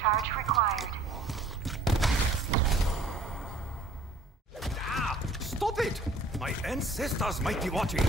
Charge required. Ah! Stop it! My ancestors might be watching.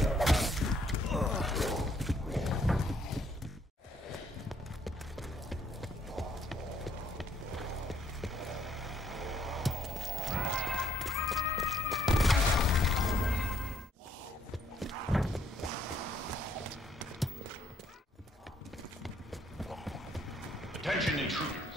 Attention intruders.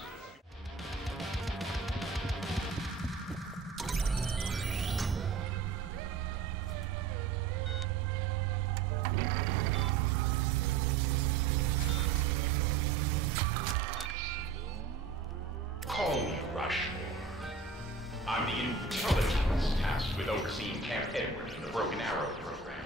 Overseeing Camp Edward the Broken Arrow program.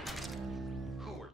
Who are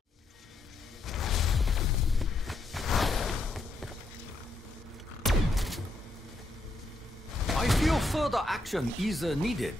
I feel further action is uh, needed.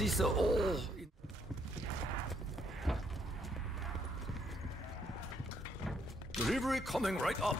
Uh, all. Delivery coming right up.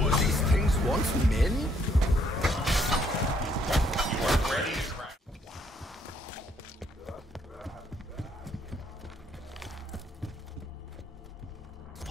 Were these things once men? you are ready to crack?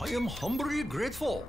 I am humbly grateful.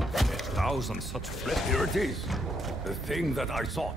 A thousand such flip. Here it is. The thing that I sought.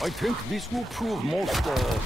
I think this will prove most. Uh...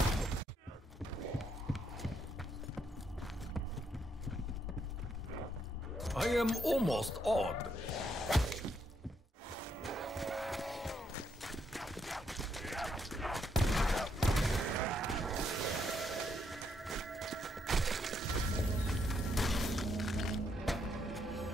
I am almost awed.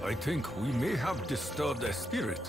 I think we may have disturbed a spirit.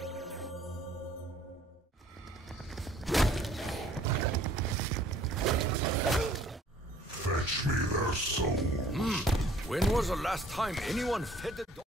Fetch me their souls. Hmm. When was the last time anyone fed a dog?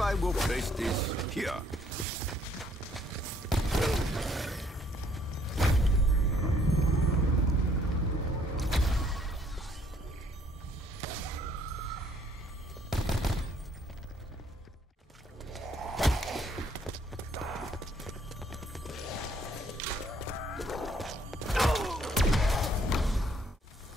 I will place this here.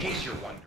Case you're wondering,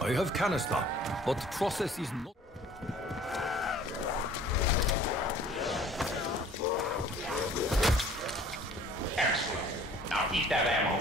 I have canister, but the process is not. excellent. Now eat that ammo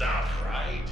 right?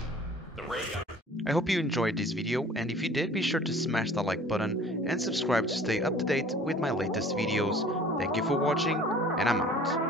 The. I hope you enjoyed this video and if you did be sure to smash the like button and subscribe to stay up to date with my latest videos. Thank you for watching and I'm out.